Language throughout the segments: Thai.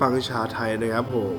ปังชาไทยนะครับผม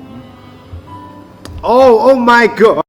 โอ้ โอ้ my god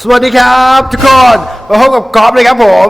สวัสดีครับทุกคน มาพบกับกอล์ฟเลยครับผม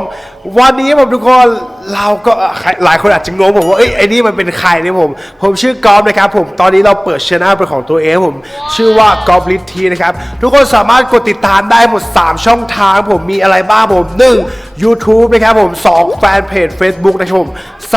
วันนี้ผมทุกคน เราก็เอ่อใครหลายคนอาจจะงงผมว่าเอ้ยไอ้นี่มันเป็นใครเนี่ยผม ผมชื่อกอล์ฟนะครับผมตอนนี้เราเปิดช anel เป็นของตัวเองผม ชื่อว่ากอล์ฟลิททีนะครับ ทุกคนสามารถกดติดตามได้หมด 3 ช่องทางผมมีอะไรบ้างผม 1. YouTube นะครับผม 2. แฟนเพจ Facebook นะครับผม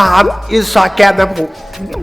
3. Instagram นะครับผม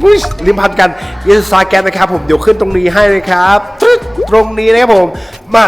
อุ๊ยลิมพันกัน Instagram นะครับผมเดี๋ยวขึ้นตรงนี้ให้นะครับตึ๊ดตรงนี้นะครับผมมา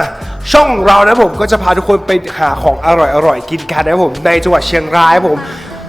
ช่องเรานะผมก็จะพาทุกคนไปหาของอร่อยๆกินกันนะครับผมในจังหวัดเชียงรายครับผม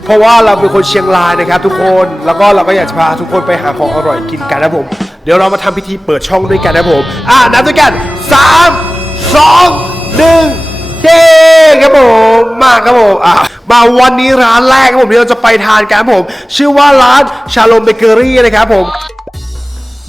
เพราะว่าเราเป็นคนเชียงรายนะครับทุกคนแล้วก็เราก็อยากจะพาทุกคนไปหาของอร่อยกินกันนะผม เดี๋ยวเรามาทำพิธีเปิดช่องด้วยกันนะผม อ่านับด้วยกัน 3 2 1เย้ครับผมมาครับผมอะมาวันนี้ร้านแรกครับผมที่เราจะไปทานกันครับผม ชื่อว่าร้านชาโลมเบเกอรี่นะครับผม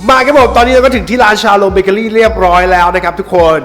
มาครับผมตอนนี้เราก็ถึงที่ร้านชาโลมเบเกอรี่เรียบร้อยแล้วนะครับทุกคน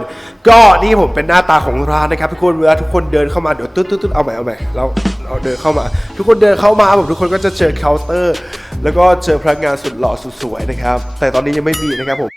ก็นี่ผมเป็นหน้าตาของร้านนะครับทุกคนเวลาทุกคนเดินเข้ามาเดี๋ยวตึ๊ดตึ๊ดตึ๊ดเอาใหม่เอาใหม่เราเราเดินเข้ามา ทุกคนเดินเข้ามาผมทุกคนก็จะเจอเคาน์เตอร์ แล้วก็เจอพนักงานสุดหล่อสุดสวยนะครับ แต่ตอนนี้ยังไม่มีนะครับผม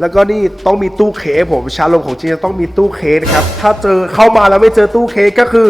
แล้วก็นี่ต้องมีตู้เคกผมชาลมของจริงจะต้องมีตู้เคกนะครับ ถ้าเจอเข้ามาแล้วไม่เจอตู้เคกก็คือ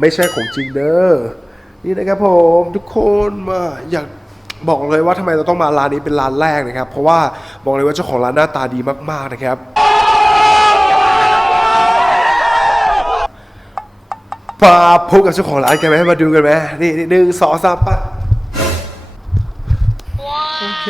ไม่ใช่ของจริงเด้อนี่นะครับผมทุกคนมาอยาก บอกเลยว่าทำไมเราต้องมาร้านนี้เป็นร้านแรกนะครับ เพราะว่าบอกเลยว่าเจ้าของร้านหน้าตาดีมากๆนะครับมาพบกับเจ้าของร้านกันไหมมาดูกันไหมนี่นี่หนึ่งสองสามปะโอเค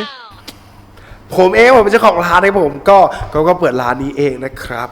ผมเองผมเป็นเจ้าของร้านนะครับผมก็ก็ก็เปิดร้านนี้เองนะครับ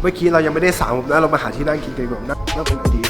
เมื่อกี้เรายังไม่ได้สั่งผมนะเรามาหาที่นั่งกินกันดีกว่านั่งนั่งตรงไหนดี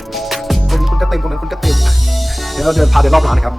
ตรงนี้คนก็เต็มตรงนั้นคนก็เต็มเดี๋ยวเราเดินพาเดินรอบร้านนะครับ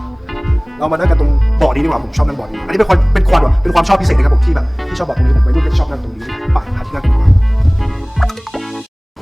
เรามานั่งกันตรงบ่อนี้ดีกว่าผมชอบนั่งบ่อนี้อันนี้เป็นความเป็นความว่ะเป็นความชอบพิเศษนะครับผมที่แบบที่ชอบบ่อตรงนี้ผมไปรุ่นก็ชอบนั่งตรงนี้ไปหาที่นั่งกันดีกว่า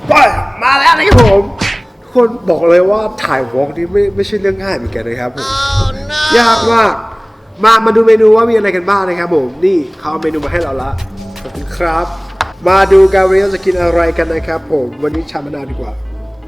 ไปมาแล้วนะครับผมทุกคนบอกเลยว่าถ่ายวอล์กนี่ไม่ไม่ใช่เรื่องง่ายเหมือนกันนะครับผมยากมากมามาดูเมนูว่ามีอะไรกันบ้างนะครับผมนี่เขาเอาเมนูมาให้เราละขอบคุณครับ มาดูกันวันนี้เราจะกินอะไรกันนะครับ ผมวันนี้ชามะนาวดีกว่า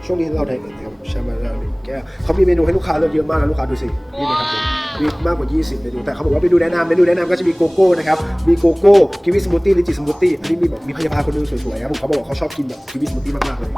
ช่วงนี้เราไทยเงินนะครับชามะนาวหนึ่งแก้วเขามีเมนูให้ลูกค้าเลือกเยอะมากนะลูกค้าดูสินี่นะครับผม มีมากกว่า 20 เมนู แต่เขาบอกว่าเมนูแนะนำเมนูแนะนำก็จะมีโกโก้นะครับ มีโกโก้กิวีสมูทตี้ลิจิสมูทตี้อันนี้มีแบบมีพยาบาลคนหนึงสวยๆครับผมเขาบอกว่าเขาชอบกินแบบกิวีสมูทตี้มากๆเลย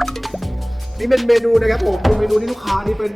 นี่เป็นเมนูนะครับผมเป็นเมนูที่ลูกค้านี่เป็น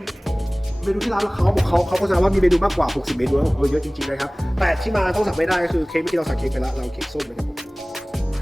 เมนูที่ร้านเขาบอกเขาเขาโฆษณาว่ามีเมนูมากกว่า 60 เมนูแล้วผมเยอะจริงๆนะครับ แต่ที่มาต้องสั่งไม่ได้ก็คือเค้กเมื่อกี้เราสั่งเค้กไปแล้วเราเค้กส้มนะครับผม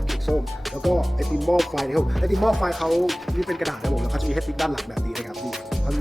เค้กส้มแล้วก็ไอติมหม้อไฟนะครับไอติมหม้อไฟเขานี่เป็นกระดาษนะผมแล้วเขาจะมีให้ติ๊กด้านหลังแบบนี้นะครับ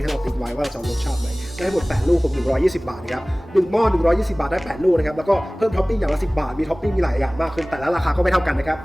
ให้เราติ๊กไว้ว่าเราจะเอารสชาติไหนได้หมด8ลูกผม120 บาทนะครับหนึ่งหม้อ120 บาทได้ 8 ลูกนะครับแล้วก็เพิ่มท็อปปิ้งอย่างละ10 บาทมีท็อปปิ้งมีหลายอย่างมากขึ้นแต่ละราคาก็ไม่เท่ากันนะครับ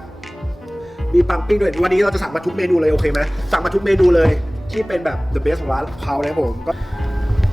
มีปังปิ้งด้วยวันนี้เราจะสั่งมาทุกเมนูเลยโอเคไหมสั่งมาทุกเมนูเลยที่เป็นแบบ the best ของร้านเขานะครับผมก็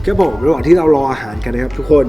ครับผมระหว่างที่เรารออาหารกันนะครับทุกคน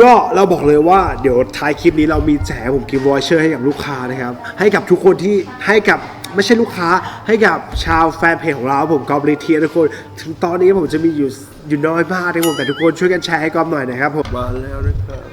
ก็เราบอกเลยว่าเดี๋ยวท้ายคลิปนี้เรามีแจกผมกิฟต์วอเชอร์ให้กับลูกค้านะครับ ให้กับทุกคนที่ให้กับ ไม่ใช่ลูกค้าให้กับชาวแฟนเพจของเราผมกอล์ฟเลเทียทุกคน ถึงตอนนี้ผมจะมีอยู่อยู่น้อยมากนะครับผมแต่ทุกคนช่วยกันแชร์ให้กอล์ฟหน่อยนะครับผมมาแล้วนะครับ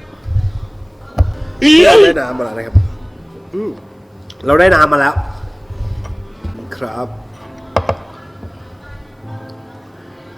เราได้น้ำมาแล้วนะครับอืมเราได้น้ำมาแล้ว ครับ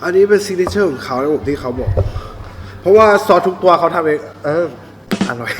อันนี้เป็นซิกเนเจอร์ของเขานะผมที่เขาบอก เพราะว่าซอสทุกตัวเขาทำเองเอออร่อย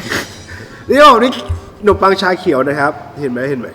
นี่ผมนี่ขนมปังชาเขียวนะครับ เห็นไหมเห็นไหม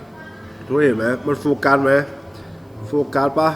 ทุกเห็นไหมมันโฟกัสไหมโฟกัสปะ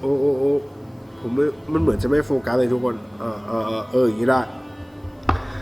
โอ้โอ้โอ้ผมไม่มันเหมือนจะไม่โฟกัสเลยทุกคนเออเออเออเอออย่างนี้ได้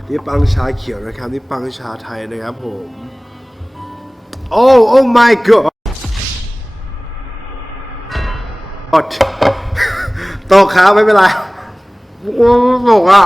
นี่ปังชาเขียวนะครับนี่ปังชาไทยนะครับผมโอ้โอ้ my god ตกครับไม่เป็นไรโอ้ตกอะ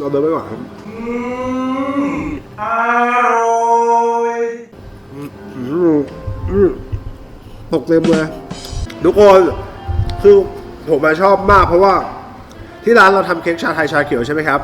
เอาเดินไปก่อนครับ อืมอืมตกเต็มเลยทุกคนคือผมมาชอบมากเพราะว่า ที่ร้านเราทำเค้กชาไทยชาเขียวใช่ไหมครับ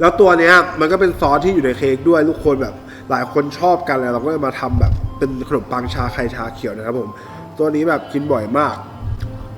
แล้วตัวเนี้ยมันก็เป็นซอสที่อยู่ในเค้กด้วยทุกคนแบบ หลายคนชอบกันเลยเราก็เลยมาทำแบบ เป็นขนมปังชาไข่ชาเขียวนะครับผม ตัวนี้แบบกินบ่อยมาก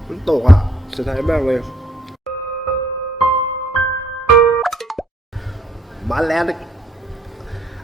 มันตกอะเสียดายมากเลย มาแล้วนะ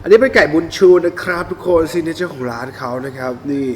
อันนี้เป็นไก่บุญชูนะครับทุกคนซินเนเจอร์ของร้านเขานะครับนี่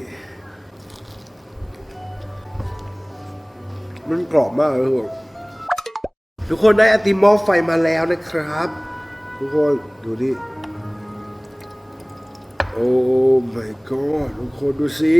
มันกรอบมากเลยทุกคนทุกคนได้อติมอไฟมาแล้วนะครับ ทุกคนดูดิโอ้ my god ทุกคนดูสิ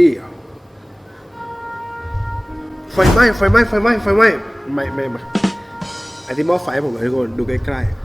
ไฟไหม้ไฟไหม้ไฟไหม้ไฟไหม้ไม่ไม่ไม่อติมอไฟผมเลยทุกคนดูใกล้ๆ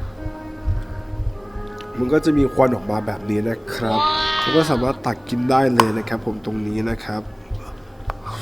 มันก็จะมีควันออกมาแบบนี้นะครับแล้วก็สามารถตักกินได้เลยนะครับ ผมตรงนี้นะครับ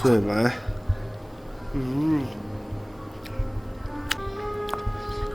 สวยไหม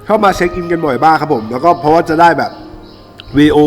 เข้ามาเช็คอินกันบ่อยบ้างครับผม แล้วก็เพราะว่าจะได้แบบวีโอ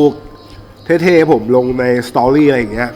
เท่ๆผมลงในสตอรี่อะไรอย่างเงี้ย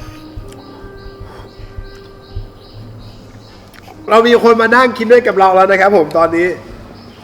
เรามีคนมานั่งกินด้วยกับเราแล้วนะครับผมตอนนี้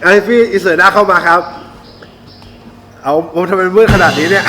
ไอฟี่อิสเซอร์หน้าเข้ามาครับ เอาผมทำไมมืดขนาดนี้เนี่ย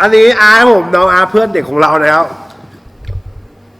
อันนี้อาร์ครับผมน้องอาร์เพื่อนเด็กของเรานะครับ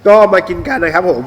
ก็มากินกันนะครับผม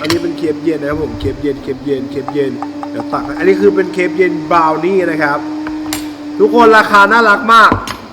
อันนี้เป็นเคฟเย็นนะครับผมเคฟเย็นเคฟเย็นเคฟเย็นเดี๋ยวตักให้อันนี้คือเป็นเคฟเย็นบราวนี่นะครับ ทุกคนราคาน่ารักมาก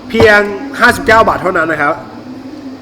เพียง 59 บาทเท่านั้นนะครับ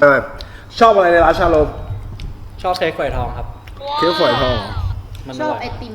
เออชอบอะไรในร้านชาลมชอบเค้กฝอยทองครับเค้กฝอยทองมันชอบร่ยไอติม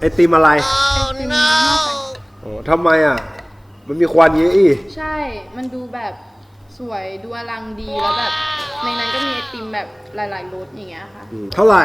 ไอติมอะไรไอติมหม้ อไฟโอ้ทำไมอะ มันมีควันเยอะอีกใช่ มันดูแบบสวยดูอลังดีแล้วแบบ ในนั้นก็มีไอติมแบบหลายๆรสอย่างเงี้ยค่ะเท่าไหร่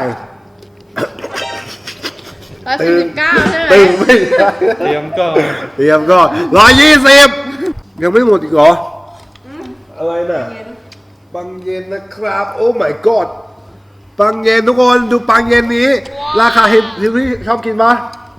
ร้อยสี่สิบเก้าใช่ไหมตึงไม่ได้เตรียมก่อนเตรียมก็ร้อยยี่สิบยังไม่หมดอีกเหรอออะไรน่ะ ปังเย็นนะครับ โอ้ my god ปังเย็นทุกคนดูปังเย็นนี้ ราคาเห็นที่ชอบกินปะ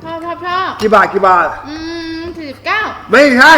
ชอบชอบชอบกี่บาทกี่บาท อืมสี่สิบ เก้าไม่ใช่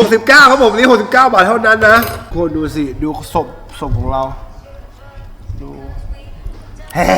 69 ครับผมนี่ 69 บาทเท่านั้นนะคนดูสิ ดูศพศพของเรา ดูแฮ่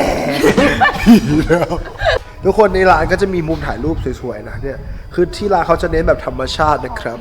ทุกคนในร้านก็จะมีมุมถ่ายรูปสวยๆนะเนี่ย คือที่ร้านเขาจะเน้นแบบธรรมชาตินะครับ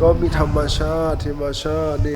ก็มีธรรมชาติธรรมชาตินี่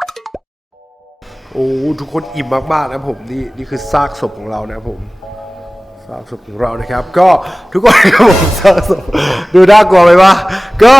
โอ้ ทุกคนอิ่มมากๆนะผมนี่ นี่คือซากศพของเรานะครับผม ซากศพขของเรานะครับ ก็ทุกคนครับผมซากศพดูน่ากลัวไหมวะก็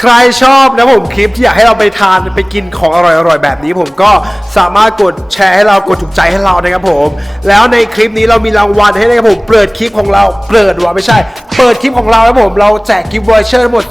ใครชอบนะผมคลิปที่อยากให้เราไปทานไปกินของอร่อยๆแบบนี้ผมก็สามารถกดแชร์ให้เรากดถูกใจให้เรานะครับผม แล้วในคลิปนี้เรามีรางวัลให้นะครับผมเปิดคลิปของเราเปิดวะไม่ใช่ เปิดคลิปของเราครับผมเราแจกกิฟต์วอเชอร์ทั้งหมด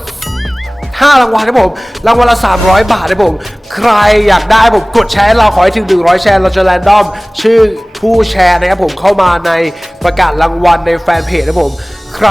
5รางวัลครับผมรางวัลละ 300 บาทครับผม ใครอยากได้ผมกดแชร์ให้เราขอให้ถึง 100 แชร์เราจะแรนดอม ชื่อ ผู้แชร์นะครับผมเข้ามาในประกาศรางวัลในแฟนเพจนะครับผม ใคร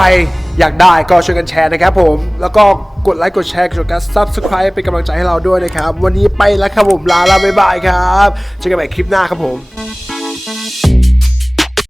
อยากได้ก็ช่วยกันแชร์นะครับผม แล้วก็กดไลค์กดแชร์กดการ subscribe เป็นกำลังใจให้เราด้วยนะครับ วันนี้ไปแล้วครับผมลาลาบ๊ายบายครับเจอกันใหม่คลิปหน้าครับผม